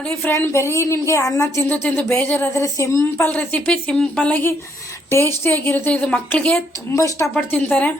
ನೋಡಿ ಫ್ರೆಂಡ್ ಬರೀ ನಿಮಗೆ ಅನ್ನ ತಿಂದು ತಿಂದು ಬೇಜಾರಾದರೆ ಸಿಂಪಲ್ ರೆಸಿಪಿ ಸಿಂಪಲ್ಲಾಗಿ ಟೇಸ್ಟಿಯಾಗಿರುತ್ತೆ ಇದು ಮಕ್ಕಳಿಗೆ ತುಂಬ ಇಷ್ಟಪಟ್ಟು ತಿಂತಾರೆ.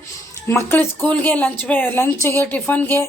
ಮಕ್ಕಳು ಸ್ಕೂಲ್ಗೆ ಲಂಚ್ ಬೇ ಲಂಚ್ಗೆ ಟಿಫನ್ಗೆ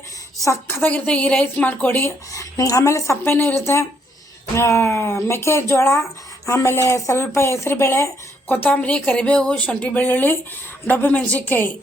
ಸಖತ್ತಾಗಿರುತ್ತೆ. ಈ ರೈಸ್ ಮಾಡಿಕೊಡಿ. ಆಮೇಲೆ ಸಪ್ಪೆನೂ ಇರುತ್ತೆ. ಮೆಕ್ಕೆಜೋಳ ಆಮೇಲೆ ಸ್ವಲ್ಪ ಹೆಸರುಬೇಳೆ, ಕೊತ್ತಂಬರಿ, ಕರಿಬೇವು, ಶುಂಠಿ ಬೆಳ್ಳುಳ್ಳಿ, ಡಬ್ಬಿ ಮೆಣಸಿನ್ಕಾಯಿ.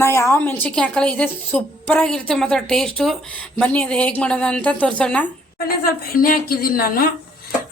ನಾ ಯಾವ ಮೆಣಸಿನ್ಕಾಯಿ ಹಾಕಲ್ಲ, ಇದೆ ಸೂಪರಾಗಿರುತ್ತೆ ಮಾತ್ರ ಟೇಸ್ಟು ಬನ್ನಿ, ಅದು ಹೇಗೆ ಮಾಡೋದು ಅಂತ ತೋರಿಸೋಣ. ಆಮೇಲೆ ಸ್ವಲ್ಪ ಎಣ್ಣೆ ಹಾಕಿದ್ದೀನಿ ನಾನು.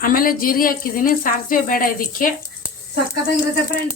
ಆಮೇಲೆ ಜೀರಿಗೆ ಹಾಕಿದ್ದೀನಿ ಸಾಸಿವೆ ಬೇಡ ಇದಕ್ಕೆ. ಸಖತ್ತಾಗಿರುತ್ತೆ ಫ್ರೆಂಡ್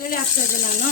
ಹೇಳಿ ಹಾಕ್ತಾ ಇದ್ದೀನಿ ನಾನು.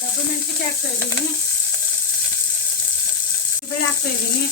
ಡಬ್ಬಿ ಮೆಣಸಿನ್ಕಾಯಿ ಹಾಕ್ತಾ ಇದ್ದೀನಿ. ಬೇಳೆ ಹಾಕ್ತಾ ಇದ್ದೀನಿ.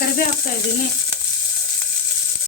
ಕರಿಬೇವು ಹಾಕ್ತಾ ಇದ್ದೀನಿ.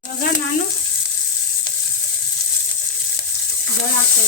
ಇವಾಗ ನಾನು ಜೋಳ ಹಾಕ್ತಾ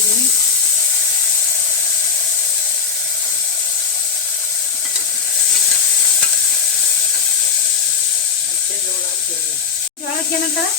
ಜೋಳಕ್ಕೆ ಏನಂತಾರೆ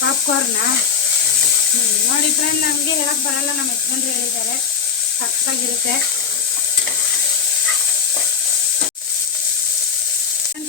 ಪಾಪ್ಕಾರ್ನ ನೋಡಿ ಫ್ರೆಂಡ್ ನಮಗೆ ಹೇಳಕ್ ಬರಲ್ಲ ನಮ್ಮ ಯಜಮಾನ್ರು ಹೇಳಿದ್ದಾರೆ. ಸಕ್ಕತ್ತಾಗಿರುತ್ತೆ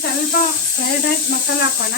ಸ್ವಲ್ಪ ಫ್ರೈಡ್ ರೈಸ್ ಮಸಾಲ ಹಾಕೋಣ.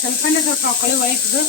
ಸ್ವಲ್ಪನೇ ಸ್ವಲ್ಪ ಹಾಕೊಳ್ಳಿ ವೈಟ್ದು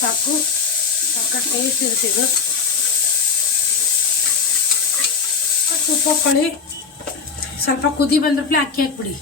ಸಾಕು. ಸಕ್ಕ ಟೇಸ್ಟ್ ಇರುತ್ತೆ ಇದು. ಉಪ್ಪು ಹಾಕೊಳ್ಳಿ. ಸ್ವಲ್ಪ ಕುದಿ ಬಂದ್ರಪ್ಲೆ ಅಕ್ಕಿ ಹಾಕ್ಬಿಡಿ.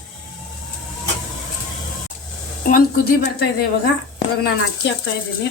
ಒಂದು ಕುದಿ ಬರ್ತಾ ಇದೆ ಇವಾಗ. ಇವಾಗ ನಾನು ಅಕ್ಕಿ ಹಾಕ್ತಾ ಇದ್ದೀನಿ.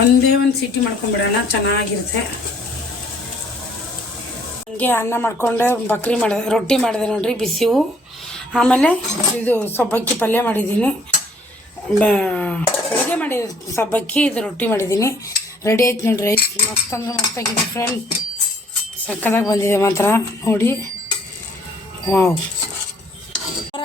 ಒಂದೇ ಒಂದು ಸಿಟಿ ಮಾಡ್ಕೊಂಬಿಡೋಣ ಚೆನ್ನಾಗಿರುತ್ತೆ. ಹಂಗೆ ಅನ್ನ ಮಾಡಿಕೊಂಡೆ, ಬಕ್ರಿ ಮಾಡಿದೆ, ರೊಟ್ಟಿ ಮಾಡಿದೆ ನೋಡ್ರಿ ಬಿಸಿವು. ಆಮೇಲೆ ಇದು ಸಬ್ಬಕ್ಕಿ ಪಲ್ಯ ಮಾಡಿದ್ದೀನಿ. ಅಡುಗೆ ಮಾಡಿ ಸಬ್ಬಕ್ಕಿ, ಇದು ರೊಟ್ಟಿ ಮಾಡಿದ್ದೀನಿ. ರೆಡಿ ಆಯ್ತು ನೋಡ್ರಿ. ರೈಸ್ ಮಸ್ತ್ ಅಂದ್ರೆ ಮಸ್ತಾಗಿದೆ ಫ್ರೆಂಡ್ ಸಕ್ಕದಾಗಿ ಬಂದಿದೆ ಮಾತ್ರ. ನೋಡಿ. ವಾವ್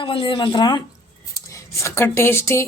ಬಂದಿದೆ ಮಾತ್ರ. ಸಕ್ಕ ಟೇಸ್ಟಿ.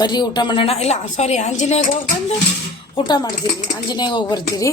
ಬರೀ ಊಟ ಮಾಡೋಣ. ಇಲ್ಲ ಸಾರಿ ಆಂಜನೇಯಗೆ ಹೋಗಿ ಬಂದು ಊಟ ಮಾಡ್ತೀವಿ ಆಂಜನೇಯಗೆ ಹೋಗಿ ಬರ್ತೀರಿ.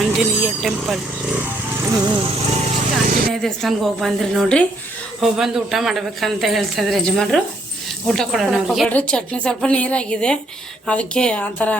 ಆಂಜನೇಯ ಟೆಂಪಲ್ ಆಂಜನೇಯ ದೇವಸ್ಥಾನಕ್ಕೆ ಹೋಗಿ ಬಂದ್ರಿ ನೋಡ್ರಿ. ಹೋಗಿ ಬಂದು ಊಟ ಮಾಡ್ಬೇಕಂತ ಹೇಳ್ತಾ ಇದ್ರು ಯಜಮಾನ್ರು. ಊಟ ಕೊಡೋಣ ಅವ್ರಿಗೆ. ಚಟ್ನಿ ಸ್ವಲ್ಪ ನೀರಾಗಿದೆ. ಅದಕ್ಕೆ ಆ ಥರ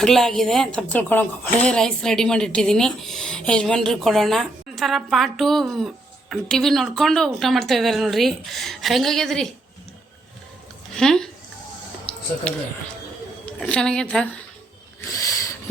ಅಗಲಾಗಿದೆ ತಪ್ಪು ತಿಳ್ಕೊಳಕ್ಕೆ ರೈಸ್ ರೆಡಿ ಮಾಡಿ ಇಟ್ಟಿದ್ದೀನಿ. ಯಜಮಾನ್ರಿಗೆ ಕೊಡೋಣ. ಒಂಥರ ಪಾಟು ಟಿ ವಿ ನೋಡ್ಕೊಂಡು ಊಟ ಮಾಡ್ತಾ ಇದ್ದಾರೆ ನೋಡ್ರಿ. ಹೆಂಗಾಗ್ಯದ್ರಿ? ಹ್ಞೂ ಚೆನ್ನಾಗೈತ?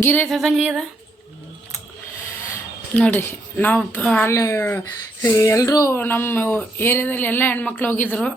ಗಿರಿ ಐತದಂಗೆ ನೋಡಿ ನಾವು ಅಲ್ಲಿ ಎಲ್ಲರೂ ನಮ್ಮ ಏರಿಯಾದಲ್ಲಿ ಎಲ್ಲ ಹೆಣ್ಮಕ್ಳು ಹೋಗಿದ್ರು.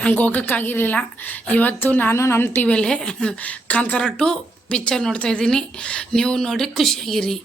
ನಂಗೆ ಹೋಗೋಕ್ಕಾಗಿರಲಿಲ್ಲ ಇವತ್ತು ನಾನು ನಮ್ಮ ಟಿ ವಿಯಲ್ಲೇ ಕಾಂತಾರ ಟು ಪಿಕ್ಚರ್ ನೋಡ್ತಾ ಇದ್ದೀನಿ. ನೀವು ನೋಡಿ ಖುಷಿಯಾಗಿರಿ.